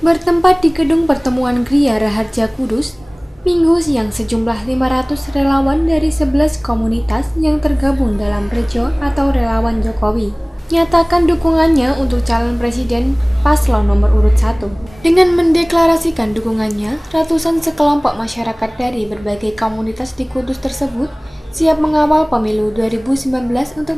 Bertempat di gedung pertemuan Gria Raharja Kudus, Minggu siang sejumlah 500 relawan dari 11 komunitas yang tergabung dalam Rejo atau Relawan Jokowi nyatakan dukungannya untuk calon presiden paslon nomor urut 1. Dengan mendeklarasikan dukungannya, ratusan sekelompok masyarakat dari berbagai komunitas di Kudus tersebut siap mengawal pemilu 2019 untuk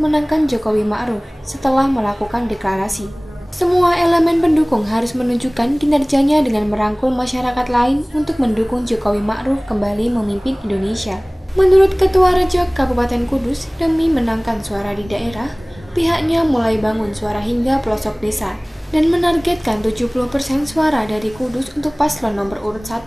menangkan Jokowi Ma'ruf setelah melakukan deklarasi. Semua elemen pendukung harus menunjukkan kinerjanya dengan merangkul masyarakat lain untuk mendukung Jokowi Ma'ruf kembali memimpin Indonesia. Menurut Ketua Rejo Kabupaten Kudus, demi menangkan suara di daerah, pihaknya mulai bangun suara hingga pelosok desa dan menargetkan 70% suara dari Kudus untuk paslon nomor urut 1.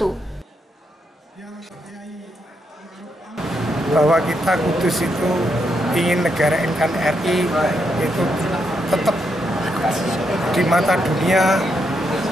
Bahwa kita Kudus itu ingin negara NKRI itu tetap di mata dunia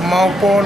maupun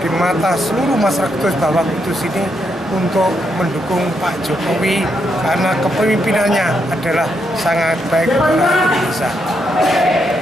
di mata seluruh masyarakat bahwa Kudus ini untuk mendukung Pak Jokowi karena kepemimpinannya adalah sangat baik untuk Indonesia.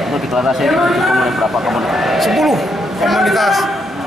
Untuk deklarasi ini didukung oleh berapa komunitas? 10 komunitas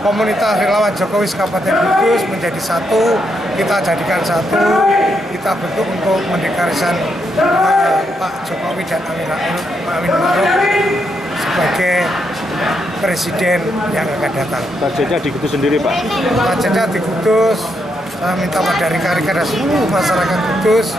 komunitas relawan Jokowi Kabupaten Kudus menjadi satu, kita jadikan satu, kita bentuk untuk mendeklarasikan uh, Pak Jokowi dan Amin Ma'ruf sebagai presiden yang akan datang. Targetnya di Kudus sendiri Pak? Targetnya di Kudus, saya minta pada rekan-rekan dan seluruh masyarakat Kudus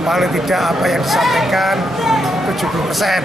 paling tidak apa yang disampaikan 70 persen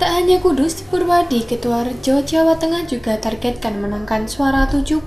Tak hanya Kudus, Purwadi, Ketua Rejo, Jawa Tengah juga targetkan menangkan suara 70%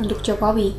untuk Jokowi.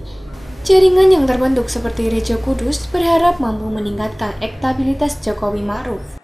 Jaringan yang terbentuk seperti Rejo Kudus berharap mampu meningkatkan elektabilitas Jokowi Ma'ruf.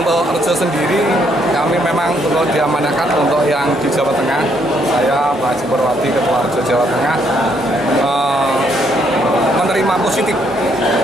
Untuk Rejo sendiri, kami memang perlu diamanahkan untuk yang di Jawa Tengah. Saya Pak Haji Purwadi, Ketua Rejo Jawa Tengah, uh, menerima positif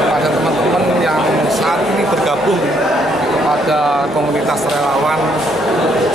pada teman-teman yang saat ini bergabung kepada komunitas relawan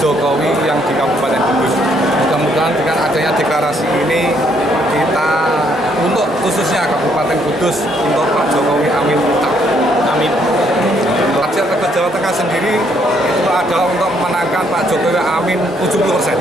Jokowi yang di Kabupaten Kudus. Mudah-mudahan dengan adanya deklarasi ini kita untuk khususnya Kabupaten Kudus untuk Pak Jokowi amin amin. Raja Tengah Jawa Tengah sendiri itu adalah untuk memenangkan Pak Jokowi amin 70 persen.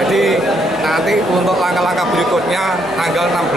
Jadi nanti untuk langkah-langkah berikutnya tanggal 16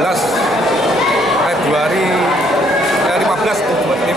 Februari 15 15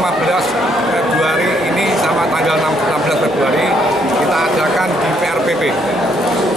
Februari ini sama tanggal 16 Februari kita adakan di PRPP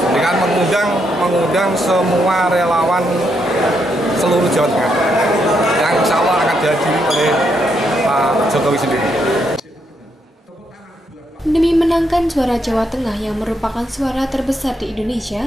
dengan mengundang mengundang semua relawan seluruh Jawa Tengah yang insya Allah akan dihadiri oleh Pak Jokowi sendiri. Demi menangkan suara Jawa Tengah yang merupakan suara terbesar di Indonesia,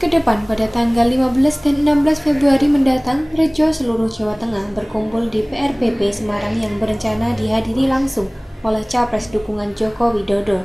ke depan pada tanggal 15 dan 16 Februari mendatang, Rejo seluruh Jawa Tengah berkumpul di PRPP Semarang yang berencana dihadiri langsung oleh Capres dukungan Joko Widodo.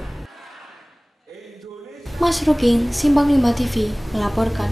Mas Rukin, Simpang 5 TV, melaporkan.